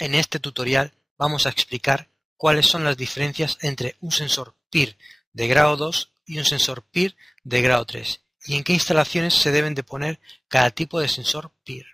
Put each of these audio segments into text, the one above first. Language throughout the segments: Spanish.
En este tutorial vamos a explicar cuáles son las diferencias entre un sensor PIR de grado 2 y un sensor PIR de grado 3 y en qué instalaciones se deben de poner cada tipo de sensor PIR.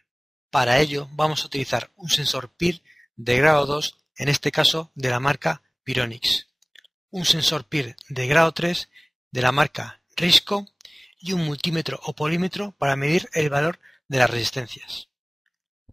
Para ello vamos a utilizar un sensor PIR de grado 2, en este caso de la marca Pyronix, un sensor PIR de grado 3 de la marca Risco y un multímetro o polímetro para medir el valor de las resistencias.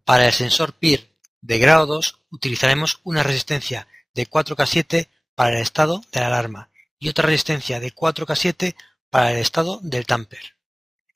Para el sensor PIR de grado 2 utilizaremos una resistencia de 4K7 para el estado de la alarma y otra resistencia de 4K7 para el estado del tamper.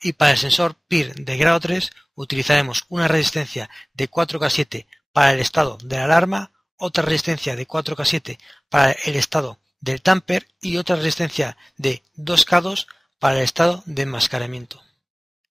Y para el sensor PIR de grado 3 utilizaremos una resistencia de 4K7 para el estado de la alarma, otra resistencia de 4K7 para el estado del tamper y otra resistencia de 2K2 para el estado de enmascaramiento.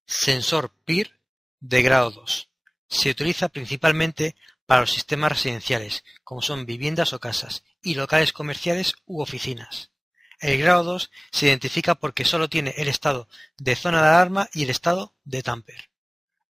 Sensor PIR de grado 2. Se utiliza principalmente para los sistemas residenciales, como son viviendas o casas, y locales comerciales u oficinas. El grado 2 se identifica porque solo tiene el estado de zona de alarma y el estado de tamper.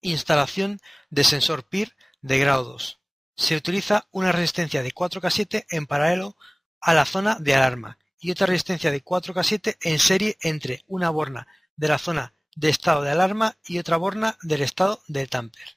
Instalación de sensor PIR de grado 2. Se utiliza una resistencia de 4K7 en paralelo a la zona de alarma y otra resistencia de 4K7 en serie entre una borna de la zona de estado de alarma y otra borna del estado del tamper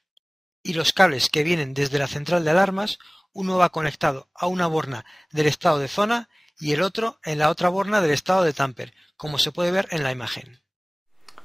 y los cables que vienen desde la central de alarmas, uno va conectado a una borna del estado de zona y el otro en la otra borna del estado de tamper, como se puede ver en la imagen.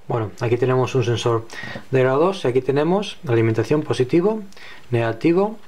Bueno, aquí tenemos un sensor de grado 2 y aquí tenemos la alimentación positivo, negativo,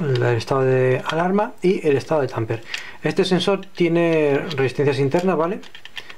el estado de alarma y el estado de tamper. Este sensor tiene resistencias internas, ¿vale?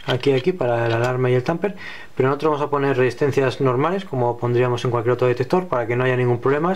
Aquí aquí para el alarma y el tamper pero nosotros vamos a poner resistencias normales como pondríamos en cualquier otro detector para que no haya ningún problema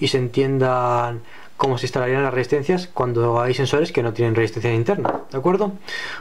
y se entiendan cómo se instalarían las resistencias cuando hay sensores que no tienen resistencia interna, ¿de acuerdo?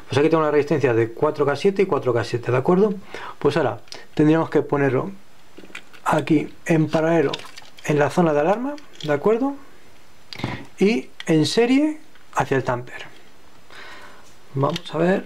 Pues aquí tengo una resistencia de 4K7 y 4K7, ¿de acuerdo? Pues ahora tendríamos que ponerlo aquí en paralelo en la zona de alarma, ¿de acuerdo? Y en serie hacia el tamper. Vamos a ver,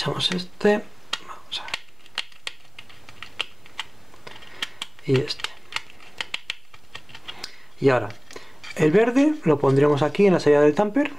echamos este vamos a y este. Y ahora el verde lo pondríamos aquí en la salida del tamper.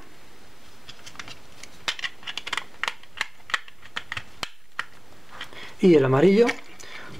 Y el amarillo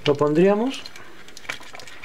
lo pondríamos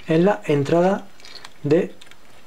en la entrada de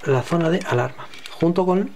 la zona de alarma junto con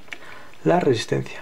la resistencia.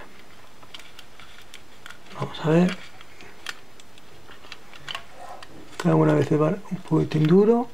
Vamos a ver alguna vez un poquito duro.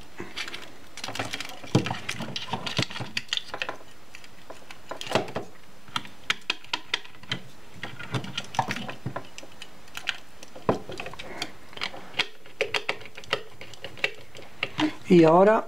Y ahora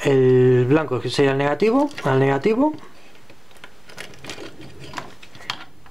el blanco que sería el negativo al negativo.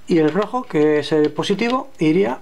Y el rojo que es el positivo iría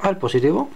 al positivo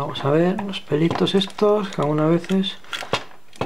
Vamos a ver los pelitos estos que algunas veces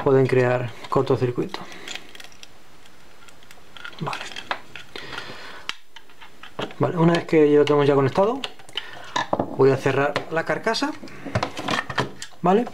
pueden crear cortocircuito. Vale. Vale, una vez que ya lo tenemos ya conectado, voy a cerrar la carcasa. Vale.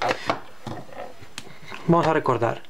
Vamos a recordar.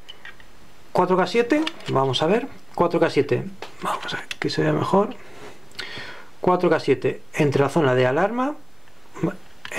4K7, vamos a ver. 4K7, vamos a ver que se vea mejor. 4K7 entre la zona de alarma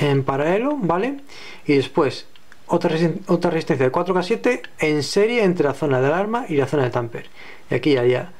en paralelo, ¿vale? Y después otra, otra resistencia de 4K7 en serie entre la zona de alarma y la zona de tamper. Y aquí ya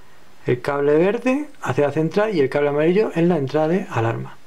el cable verde hacia la central y el cable amarillo en la entrada de alarma.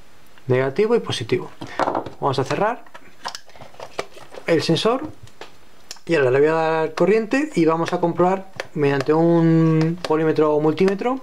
Negativo y positivo. Vamos a cerrar el sensor y ahora le voy a dar corriente y vamos a comprobar mediante un polímetro o multímetro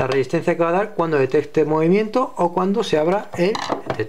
la resistencia que va a dar cuando detecte movimiento o cuando se abra el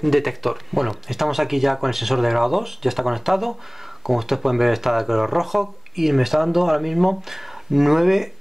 detector. Bueno, estamos aquí ya con el sensor de grado 2, ya está conectado. Como ustedes pueden ver está de color rojo y me está dando ahora mismo 9K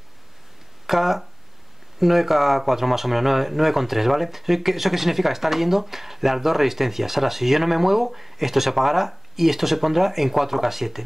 9K4 más o menos, 9,3, ¿vale? ¿Eso qué significa? Está leyendo las dos resistencias. Ahora, si yo no me muevo, esto se apagará y esto se pondrá en 4K7.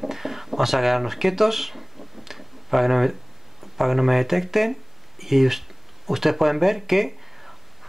Vamos a quedarnos quietos para que no me, para que no me detecten y ustedes pueden ver que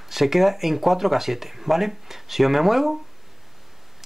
se queda en 4K7, ¿vale? Si yo me muevo,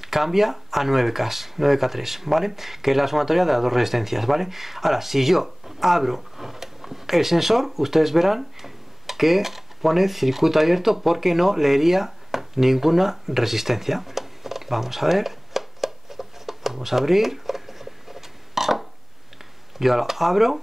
cambia a 9K, 9K3, ¿vale? Que es la sumatoria de las dos resistencias, ¿vale? Ahora, si yo abro el sensor, ustedes verán que pone circuito abierto porque no leería ninguna resistencia. Vamos a ver. Vamos a abrir. Yo lo abro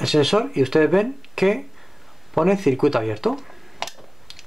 el sensor y ustedes ven que pone circuito abierto.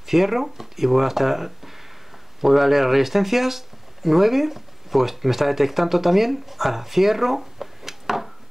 Cierro y voy a estar voy a leer resistencias 9 pues me está detectando también ahora cierro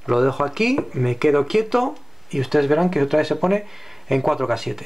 lo dejo aquí me quedo quieto y ustedes verán que otra vez se pone en 4K7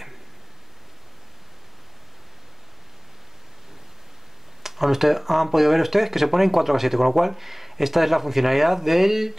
han podido ver ustedes que se pone en 4K7 con lo cual esta es la funcionalidad del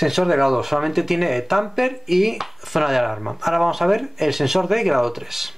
sensor de grado 2 solamente tiene tamper y zona de alarma ahora vamos a ver el sensor de grado 3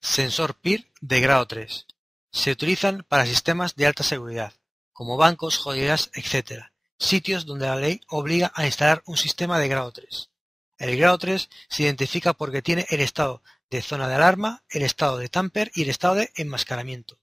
sensor PIR de grado 3 se utilizan para sistemas de alta seguridad, como bancos, joyerías, etc., sitios donde la ley obliga a instalar un sistema de grado 3. El grado 3 se identifica porque tiene el estado de zona de alarma, el estado de tamper y el estado de enmascaramiento.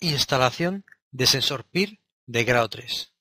Instalación de sensor PIR de grado 3.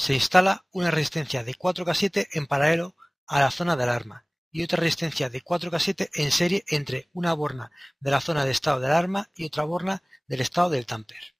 Se instala una resistencia de 4K7 en paralelo a la zona de alarma y otra resistencia de 4K7 en serie entre una borna de la zona de estado de alarma y otra borna del estado del tamper.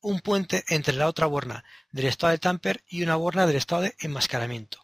Un puente entre la otra borna del estado del tamper y una borna del estado de enmascaramiento.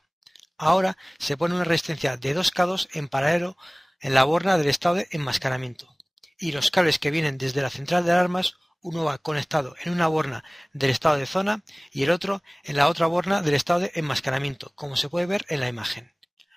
Ahora se pone una resistencia de 2K2 en paralelo en la borna del estado de enmascaramiento. Y los cables que vienen desde la central de alarmas, uno va conectado en una borna del estado de zona y el otro en la otra borna del estado de enmascaramiento, como se puede ver en la imagen.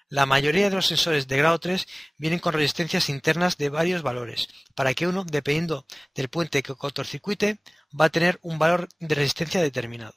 La mayoría de los sensores de grado 3 vienen con resistencias internas de varios valores, para que uno, dependiendo del puente que cortocircuite, va a tener un valor de resistencia determinado.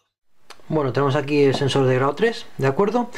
Bueno, tenemos aquí el sensor de grado 3, ¿de acuerdo?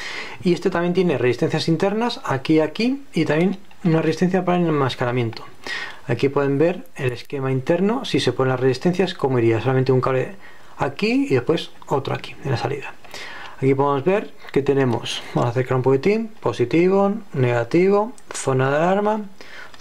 Y este también tiene resistencias internas, aquí aquí, y también una resistencia para el enmascaramiento. Aquí pueden ver el esquema interno, si se ponen las resistencias, cómo iría, solamente un cable aquí y después otro aquí, en la salida. Aquí podemos ver que tenemos, vamos a acercar un poquitín, positivo, negativo, zona de alarma,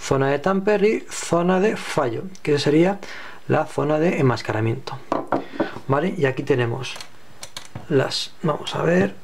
zona de tamper y zona de fallo, que sería la zona de enmascaramiento. ¿Vale? Y aquí tenemos las, vamos a ver,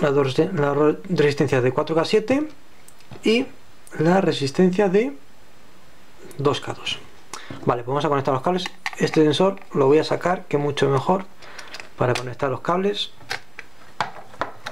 las dos la resistencia de 4K7 y la resistencia de 2K2. Vale, pues vamos a conectar los cables. Este sensor lo voy a sacar, que mucho mejor para conectar los cables.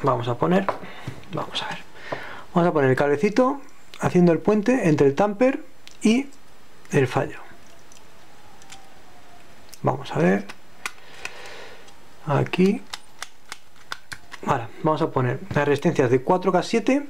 Vamos a poner vamos a ver. Vamos a poner el cablecito haciendo el puente entre el tamper y el fallo. Vamos a ver. Aquí. Ahora, vamos a poner las resistencias de 4K7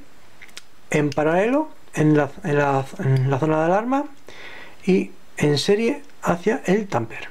en paralelo en la, en la zona de alarma y en serie hacia el tamper.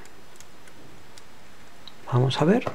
Vamos a ver.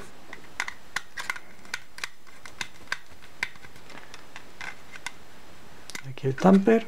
El tamper.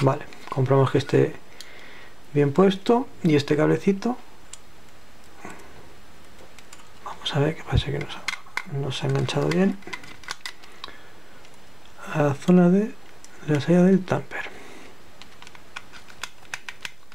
Vale compramos que esté bien puesto. Y este cablecito. Vamos a ver que parece que no se ha enganchado bien a la zona de la salida del tamper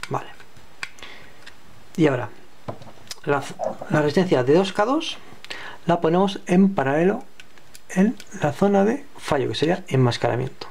vale y ahora la, resistencia de 2K2 la ponemos en paralelo en la zona de fallo, que sería enmascaramiento.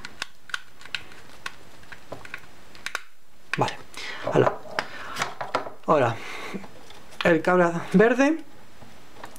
Vale. Ahora, ahora el cable verde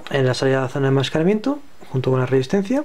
en la salida de la zona de enmascaramiento, junto con la resistencia.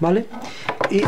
¿Vale? Y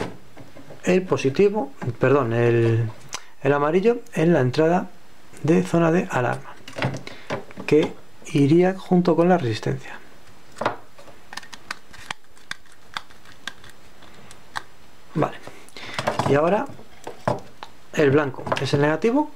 el positivo, perdón, el, el amarillo en la entrada de zona de alarma. Que iría junto con la resistencia. Vale. Y ahora el blanco es el negativo,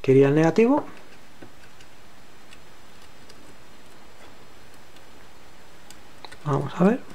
que iría el negativo. Vamos a ver.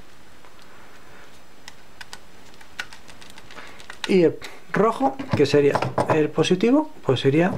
y el rojo que sería el positivo pues iría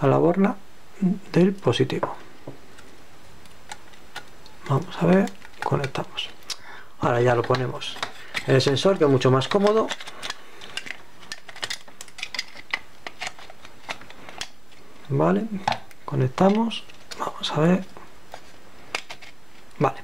a la borla del positivo. Vamos a ver conectamos. Ahora ya lo ponemos el sensor que es mucho más cómodo. Vale conectamos. Vamos a ver. Vale.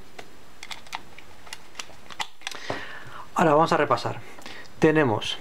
Ahora vamos a repasar tenemos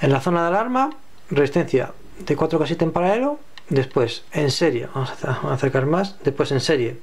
en la zona de alarma resistencia de 4K7 en paralelo después en serie vamos a acercar más después en serie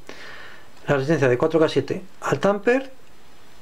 la resistencia de 4K7 al tamper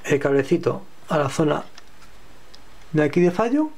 el cablecito a la zona de aquí de fallo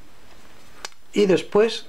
y después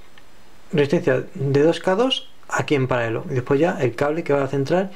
resistencia de 2K2 aquí en paralelo y después ya el cable que va a la central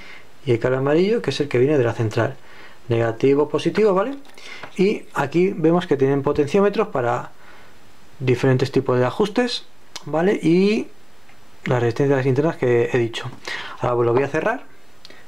y el cable amarillo que es el que viene de la central negativo positivo vale y aquí vemos que tienen potenciómetros para diferentes tipos de ajustes vale y las resistencias internas que he dicho. Ahora lo voy a cerrar.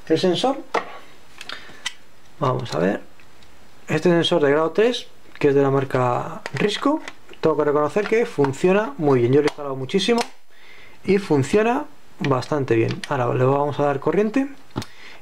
El sensor vamos a ver. Este sensor de grado 3 que es de la marca Risco tengo que reconocer que funciona muy bien. Yo lo he instalado muchísimo y funciona bastante bien. Ahora le vamos a dar corriente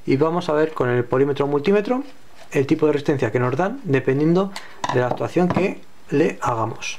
y vamos a ver con el polímetro multímetro el tipo de resistencia que nos dan dependiendo de la actuación que le hagamos.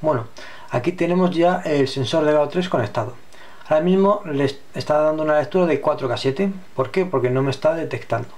Bueno aquí tenemos ya el sensor de grado 3 conectado. Ahora mismo le está dando una lectura de 4K7 ¿por qué? porque no me está detectando.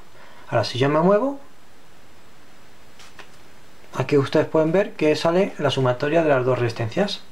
Ahora si yo me muevo aquí ustedes pueden ver que sale la sumatoria de las dos resistencias.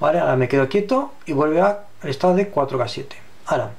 Vale ahora me quedo quieto y vuelve al estado de 4K7 ahora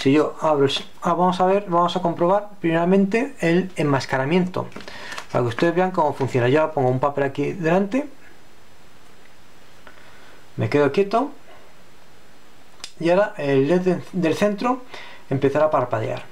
si yo abro ah, vamos a ver vamos a comprobar primeramente el enmascaramiento. Para que ustedes vean cómo funciona. Yo pongo un papel aquí delante. Me quedo quieto. Y ahora el led del centro empezará a parpadear.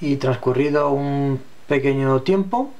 Y transcurrido un pequeño tiempo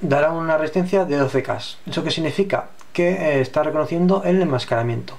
dará una resistencia de 12K eso que significa que eh, está reconociendo el enmascaramiento.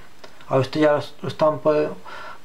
Ahora ustedes ya lo están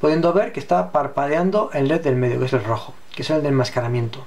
pudiendo ver que está parpadeando el LED del medio, que es el rojo, que es el del enmascaramiento.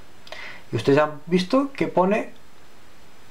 Y ustedes han visto que pone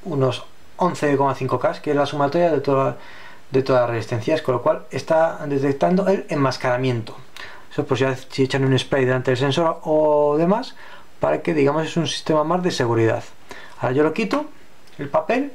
unos 11,5K, que es la sumatoria de, toda, de todas las resistencias, con lo cual está detectando el enmascaramiento. Eso pues ya si echan un spray delante del sensor o demás, para que digamos es un sistema más de seguridad. Ahora yo lo quito, el papel,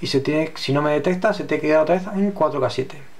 y se tiene, si no me detecta, se tiene que quedar otra vez en 4K7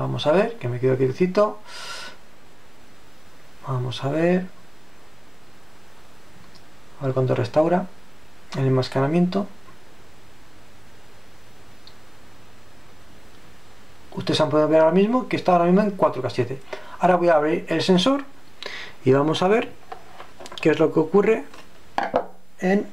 vamos a ver que me quedo quietecito. Vamos a ver. A ver cuánto restaura el enmascaramiento. Ustedes han podido ver ahora mismo que está ahora mismo en 4K7 ahora voy a abrir el sensor y vamos a ver qué es lo que ocurre en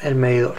el medidor.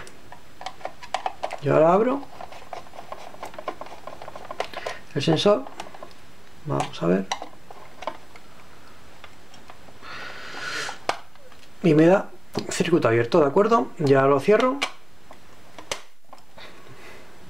Yo ahora abro el sensor vamos a ver. Y me da circuito abierto de acuerdo ya lo cierro.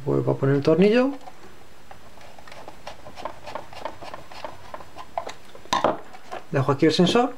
Vuelvo a poner el tornillo. Dejo aquí el sensor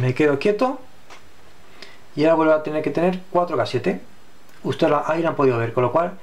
me quedo quieto. Y ahora vuelvo a tener que tener 4K7 ustedes ahí lo han podido ver con lo cual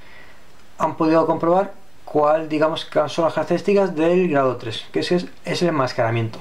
han podido comprobar cuál, digamos, son las características del grado 3, que es, es el enmascaramiento.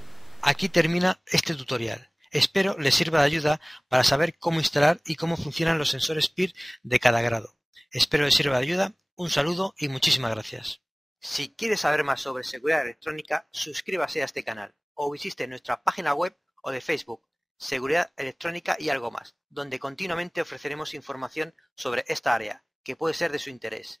Aquí termina este tutorial. Espero les sirva de ayuda para saber cómo instalar y cómo funcionan los sensores PIR de cada grado. Espero les sirva de ayuda. Un saludo y muchísimas gracias. Si quieres saber más sobre seguridad electrónica, suscríbase a este canal o visite nuestra página web o de Facebook, Seguridad Electrónica y algo más, donde continuamente ofreceremos información sobre esta área que puede ser de su interés.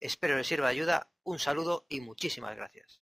Espero les sirva de ayuda, un saludo y muchísimas gracias.